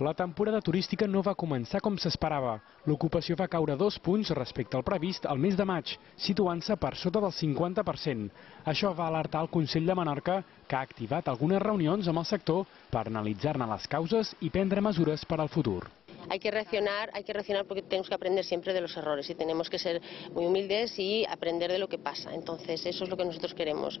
La temporada turística no va començar com s'esperava. L'ocupació va caure dos punts respecte al previst al mes de maig, situant-se per sota del 50%. Això va alertar el Consell de Menorca, que ha activat algunes reunions amb el sector per analitzar-ne les causes i prendre mesures per al futur. Hay que reaccionar, hay que reaccionar porque tenemos que aprender siempre de los errores y tenemos que ser muy humildes y aprender de lo que pasa. Entonces, eso es lo que nosotros queremos,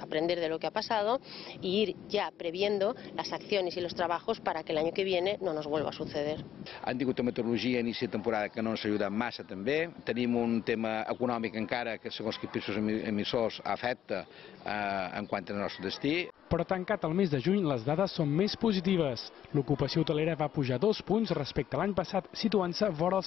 aprender de lo que ha pasado y ir ya previendo las acciones y los trabajos para que el año que viene no nos vuelva a suceder. Han tingut una meteorologia a inici de temporada que no ens ha ajudat massa també. Tenim un tema econòmic encara que segons quins pisos emissors afecta eh, en quant al nostre destí. Però tancat el mes de juny, les dades són més positives. L'ocupació hotelera va pujar dos punts respecte a l'any passat, situant-se vora el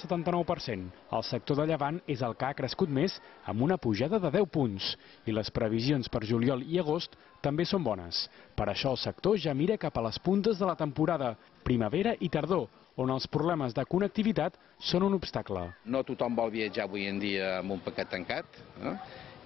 79%. El sector de Llevant és el que ha crescut més, amb una pujada de 10 punts. I les previsions per juliol i agost també són bones. Per això el sector ja mira cap a les puntes de la temporada, primavera i tardor, on els problemes de connectivitat són un obstacle. No tothom vol viatjar avui en dia amb un paquet tancat, eh?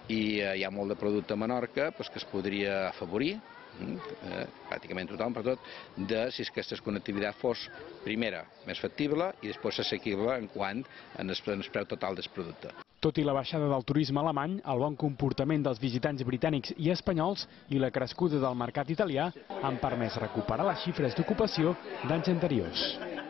I eh, hi ha molt de producte a Menorca pues, que es podria afavorir, eh, pràcticament tothom, per tot, de si aquesta connectivitat fos, primera, més factible i després assequible en quant en en el preu total del producte. Tot i la baixada del turisme alemany, el bon comportament dels visitants britànics i espanyols i la crescuda del mercat italià han permès recuperar les xifres d'ocupació d'anys anteriors.